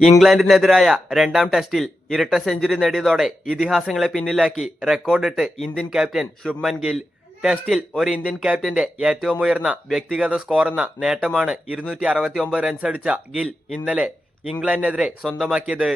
ഇംഗ്ലണ്ടിനെതിരായ രണ്ടാം ടെസ്റ്റിൽ ഇരട്ട സെഞ്ചുറി നേടിയതോടെ ഇതിഹാസങ്ങളെ പിന്നിലാക്കി റെക്കോർഡിട്ട് ഇന്ത്യൻ ക്യാപ്റ്റൻ ശുഭ്മൻ ഗിൽ. ടെസ്റ്റിൽ ഒരു ഇന്ത്യൻ ക്യാപ്റ്റന്റെ ഏറ്റവും ഉയർന്ന വ്യക്തിഗത സ്കോർ എന്ന നേട്ടമാണ് ഇരുന്നൂറ്റി അറുപത്തി ഒമ്പത് ഗിൽ ഇന്നലെ ഇംഗ്ലണ്ടിനെതിരെ സ്വന്തമാക്കിയത്.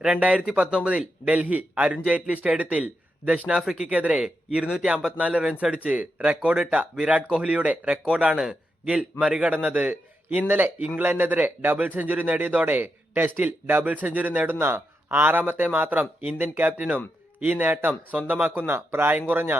രണ്ടായിരത്തി പത്തൊമ്പതിൽ ഡൽഹി അരുൺ ജെയ്റ്റ്ലി സ്റ്റേഡിയത്തിൽ ദക്ഷിണാഫ്രിക്കയ്ക്കെതിരെ ഇരുന്നൂറ്റി അമ്പത്തിനാല് റൺസ് അടിച്ച് റെക്കോർഡിട്ട വിരാട് കോഹ്ലിയുടെ റെക്കോർഡാണ് ഗിൽ മറികടന്നത്. ഇന്നലെ ഇംഗ്ലണ്ടിനെതിരെ ഡബിൾ സെഞ്ചുറി നേടിയതോടെ ടെസ്റ്റിൽ ഡബിൾ സെഞ്ചുറി നേടുന്ന ആറാമത്തെ മാത്രം ഇന്ത്യൻ ക്യാപ്റ്റനും ഈ നേട്ടം സ്വന്തമാക്കുന്ന പ്രായം കുറഞ്ഞ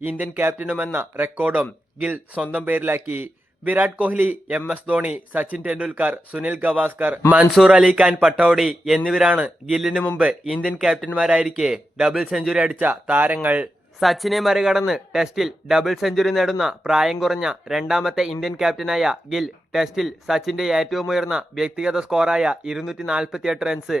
ഇന്ത്യൻ ക്യാപ്റ്റനുമെന്ന റെക്കോർഡും ഗിൽ സ്വന്തം പേരിലാക്കി. വിരാട് കോഹ്ലി എം എസ് ധോണി സച്ചിൻ ടെണ്ടുൽക്കർ സുനിൽ ഗവാസ്കർ മൻസൂർ അലി ഖാൻ പട്ടോഡി എന്നിവരാണ് ഗില്ലിനു മുമ്പ് ഇന്ത്യൻ ക്യാപ്റ്റന്മാരായിരിക്കെ ഡബിൾ സെഞ്ചുറി അടിച്ച താരങ്ങൾ. സച്ചിനെ മറികടന്ന് ടെസ്റ്റിൽ ഡബിൾ സെഞ്ചുറി നേടുന്ന പ്രായം കുറഞ്ഞ രണ്ടാമത്തെ ഇന്ത്യൻ ക്യാപ്റ്റനായ ഗിൽ ടെസ്റ്റിൽ സച്ചിന്റെ ഏറ്റവും ഉയർന്ന വ്യക്തിഗത സ്കോറായ ഇരുന്നൂറ്റി നാൽപ്പത്തിയെട്ട് റൺസ്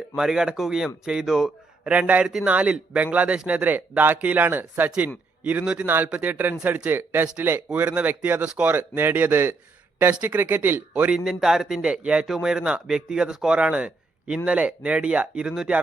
മറികടക്കുകയും ചെയ്തു. രണ്ടായിരത്തി നാലിൽ ബംഗ്ലാദേശിനെതിരെ ധാക്കയിലാണ് സച്ചിൻ ഇരുന്നൂറ്റി നാൽപ്പത്തിയെട്ട് റൺസ് അടിച്ച് ടെസ്റ്റിലെ ഉയർന്ന വ്യക്തിഗത സ്കോർ നേടിയത്. ടെസ്റ്റ് ക്രിക്കറ്റിൽ ഒരു ഇന്ത്യൻ താരത്തിന്റെ ഏറ്റവും ഉയർന്ന വ്യക്തിഗത സ്കോറാണ് ഇന്നലെ നേടിയ ഇരുന്നൂറ്റി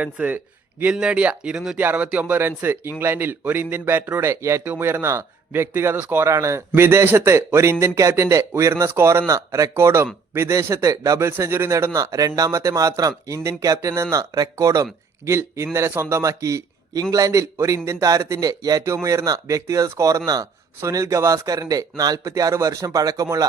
റൺസ്. ഗിൽ നേടിയ ഇരുന്നൂറ്റി അറുപത്തി ഒമ്പത് റൺസ് ഇംഗ്ലണ്ടിൽ ഒരു ഇന്ത്യൻ ബാറ്ററുടെ ഏറ്റവും ഉയർന്ന വ്യക്തിഗത സ്കോറാണ്. വിദേശത്ത് ഒരു ഇന്ത്യൻ ക്യാപ്റ്റന്റെ ഉയർന്ന സ്കോർ എന്ന റെക്കോർഡും വിദേശത്ത് ഡബിൾ സെഞ്ചുറി നേടുന്ന രണ്ടാമത്തെ മാത്രം ഇന്ത്യൻ ക്യാപ്റ്റൻ എന്ന റെക്കോർഡും ഗിൽ ഇന്നലെ സ്വന്തമാക്കി. ഇംഗ്ലണ്ടിൽ ഒരു ഇന്ത്യൻ താരത്തിന്റെ ഏറ്റവും ഉയർന്ന വ്യക്തിഗത സ്കോർ എന്ന സുനിൽ ഗവാസ്കറിന്റെ നാൽപ്പത്തി ആറ് വർഷം പഴക്കമുള്ള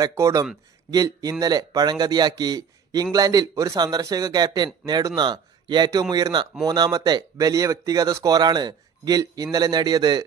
റെക്കോർഡും ഗിൽ ഇന്നലെ പഴങ്കതിയാക്കി ഇംഗ്ലണ്ടിൽ ഒരു സന്ദർശക ക്യാപ്റ്റൻ നേടുന്ന ഏറ്റവും ഉയർന്ന മൂന്നാമത്തെ വലിയ വ്യക്തിഗത സ്കോറാണ് ഗിൽ ഇന്നലെ നേടിയത്.